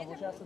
বসা আছে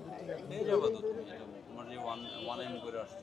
পেয়ে যাব তো তুমি তোমার যে ওয়ান ওয়ান এম করে আসছে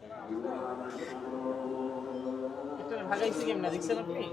ভাগাইছি কেমন? দেখছেন আপনি?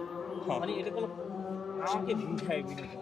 মানে এটা কোনো আমাকে ভিড়ায় ভিড়ায়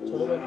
ছোট ভাই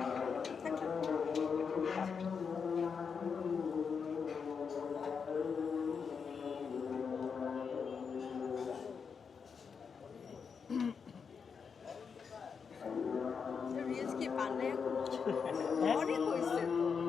রিলস কি পান্ডে হ্যাঁ? অনেক হয়েছে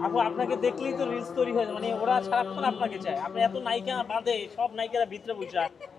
আপু আপনাকে দেখলেই তো রিলস তৈরি হয় মানে ওরা সারাক্ষণ আপনাকে চায়। আপনি এত নায়িকা বাদে সব নায়িকারা ভিতরে বসে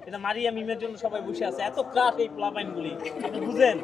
এটা মারিয়া মিমের জন্য সবাই বসে আছে। এত ক্রাশ এই প্লাবাইন গুলি। আপনি বুঝেন?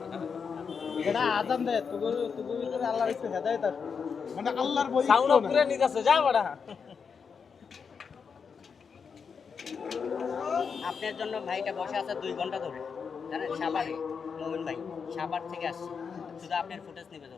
এটা আজান দেয় ভিতরে আল্লাহর একটু হেদায়েত আসবে মানে আল্লাহর বই সাউন্ড অফ করে নিতেছে যা বাড়া। আপনার জন্য ভাইটা বসে আছে দুই ঘণ্টা ধরে। জানেন সাভারে। মোমিন ভাই সাভার থেকে আসছে। শুধু আপনার ফুটেজ নেবে তো।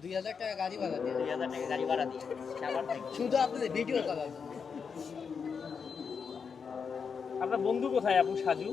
দুই হাজার টাকা গাড়ি ভাড়া দিয়ে দুই হাজার টাকা গাড়ি ভাড়া দিয়ে শুধু আপনাদের ভিডিও করা আপনার বন্ধু কোথায় আপু? সাজু?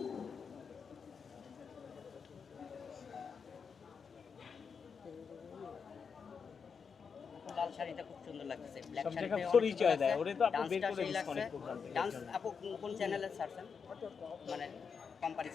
লাল শাড়িটা খুব সুন্দর লাগছে ব্ল্যাক শাড়িটা পরিচয় দেয়। ওরে তো আপনি বের করে দিচ্ছেন অনেক ডান্স আপু কোন- কোন চ্যানেলে ছাড়ছেন মানে কোম্পানি।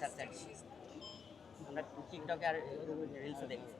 আমরা টিকটকে আর রিলসে দেখছি।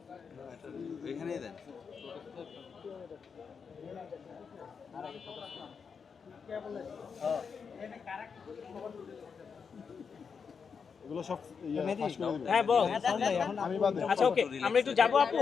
এখানেই দেন। এগুলো সব ইয়ে। হ্যাঁ বল। আমি আচ্ছা ওকে। আমরা একটু যাব আপু।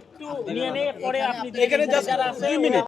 একটু নিয়ে নে পরে আপনি এখানে